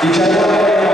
19